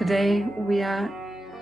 Today we are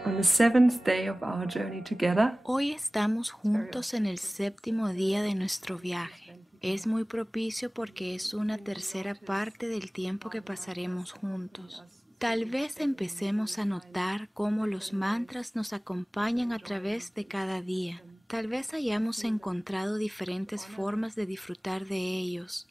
on the seventh day of our journey together. Hoy estamos juntos en el séptimo día de nuestro viaje. Es muy propicio porque es una tercera parte del tiempo que pasaremos juntos. Tal vez empecemos a notar cómo los mantras nos acompañan a través de cada día. Tal vez hayamos encontrado diferentes formas de disfrutar de ellos,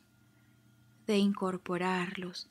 de incorporarlos,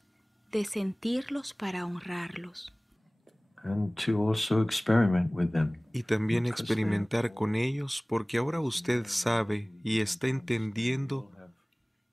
de sentirlos para honrarlos. Y también experimentar con ellos porque ahora usted sabe y está entendiendo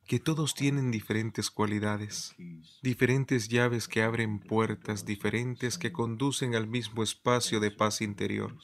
que todos tienen diferentes cualidades, diferentes llaves que abren puertas diferentes que conducen al mismo espacio de paz interior.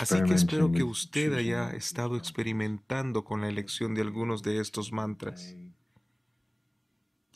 Así que espero que usted haya estado experimentando con la elección de algunos de estos mantras.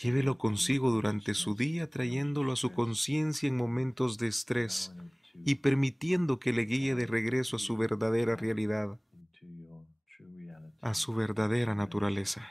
Llévelo consigo durante su día, trayéndolo a su conciencia en momentos de estrés y permitiendo que le guíe de regreso a su verdadera realidad a su verdadera naturaleza.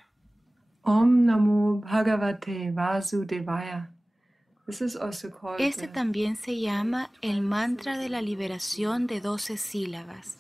Om Namo Bhagavate Vasudevaya. Este también se llama el mantra de la liberación de 12 sílabas.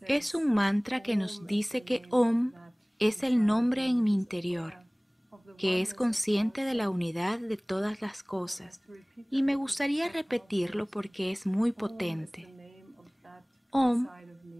Es un mantra que nos dice que Om es el nombre en mi interior, que es consciente de la unidad de todas las cosas. Y me gustaría repetirlo porque es muy potente. Om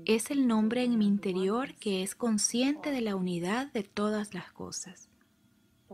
es el nombre en mi interior que es consciente de la unidad de todas las cosas.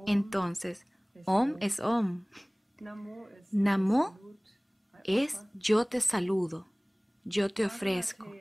Entonces, Om es Om. Namo es yo te saludo, yo te ofrezco.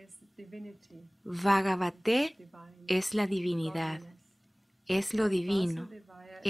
Bhagavate es la divinidad, es lo divino,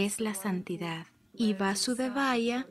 es la santidad. Y Vasudevaya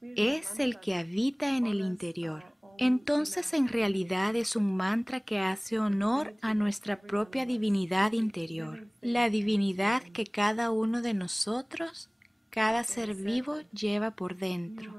es el que habita en el interior entonces en realidad es un mantra que hace honor a nuestra propia divinidad interior, la divinidad que cada uno de nosotros, cada ser vivo lleva por dentro.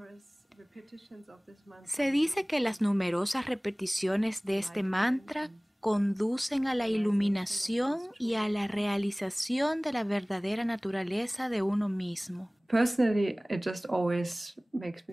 Se dice que las numerosas repeticiones de este mantra conducen a la iluminación y a la realización de la verdadera naturaleza de uno mismo.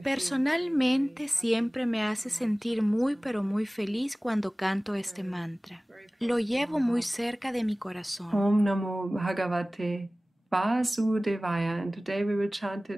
Personalmente siempre me hace sentir muy pero muy feliz cuando canto este mantra. Lo llevo muy cerca de mi corazón.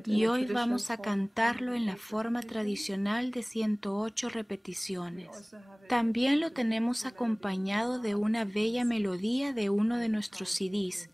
Y hoy vamos a cantarlo en la forma tradicional de 108 repeticiones. También lo tenemos acompañado de una bella melodía de uno de nuestros CDs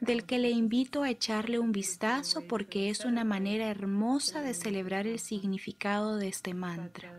del que le invito a echarle un vistazo porque es una manera hermosa de celebrar el significado de este mantra.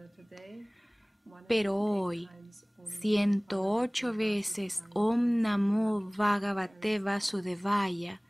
Pero hoy, 108 veces Om Namo Bhagavate Vasudevaya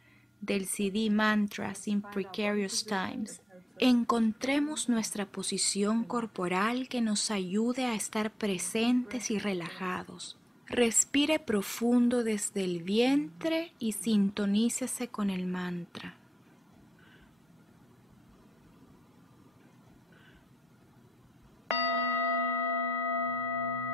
del CD Mantras in Precarious Times, encontremos nuestra posición corporal que nos ayude a estar presentes y relajados Respire profundo desde el vientre y sintonícese con el mantra.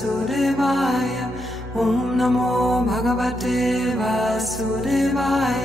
वासुदेवाय। ॐ नमो भगवते वासुदेवाय।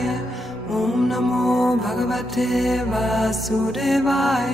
ॐ नमो भगवते वासुदेवाय।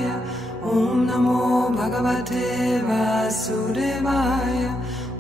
ॐ नमो भगवते वासुदेवाय।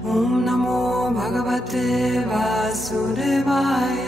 ॐ नमो भगवते वासुदेवाय।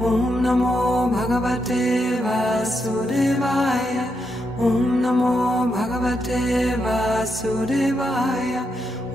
ॐ नमो भगवते वासुदेवाय। ॐ नमो भगवते वासुदेवाय।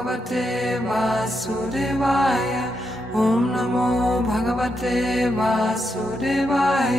भगवते वासुदेवाय। ॐ नमो भगवते वासुदेवाय।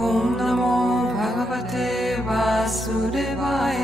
ॐ नमो भगवते वासुदेवाय।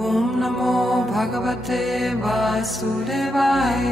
ॐ नमो भगवते वासुदेवाय।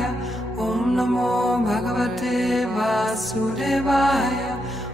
ॐ नमो भगवते वासुदेवाय।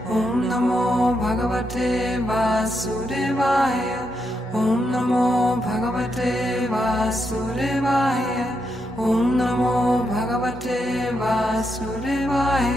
ॐ नमो भगवते वासुदेवाय। ॐ नमो भगवते वासुदेवाय। ॐ नमो भगवते वासुदेवाय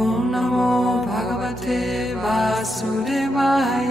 ॐ नमो भगवते वासुदेवाय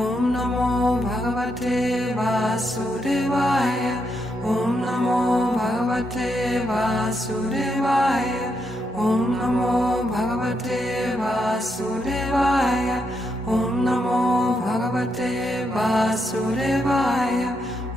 ॐ नमो भगवते वासुदेवाय ॐ नमो भगवते वासुदेवाय ॐ नमो भगवते वासुदेवाय ॐ नमो भगवते वासुदेवाय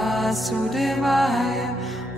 वासुदेवाय।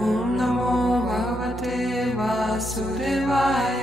ॐ नमो भगवते वासुदेवाय।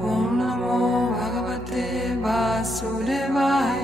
ॐ नमो भगवते वासुदेवाय।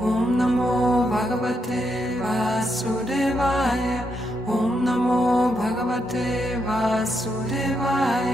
ॐ नमो भगवते वासुदेवाय। ॐ नमो भगवते वासुदेवाय।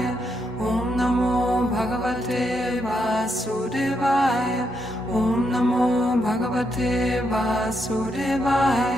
ॐ नमो भगवते वासुदेवाय। ॐ नमो भगवते वासुदेवाय।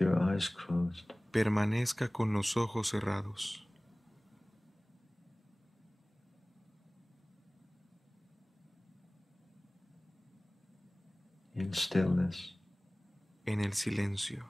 Your eyes closed. Permanezca con los ojos cerrados. In stillness. En el silencio.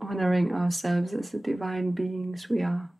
Honoring ourselves as the divine beings we are.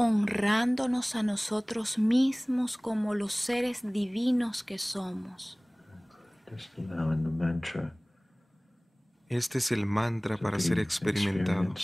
Honrándonos a nosotros mismos como los seres divinos que somos. Este es el mantra para ser experimentado.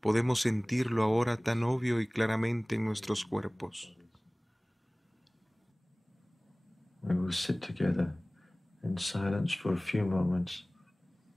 Podemos sentirlo ahora tan obvio y claramente en nuestros cuerpos.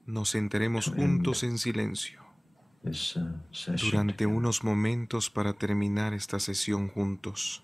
Nos sentaremos juntos en silencio durante unos momentos para terminar esta sesión juntos.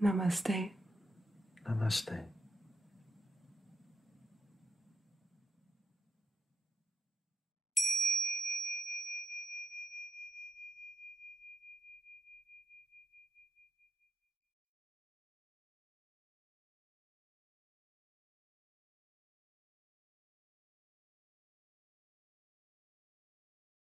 Namaste. Namaste.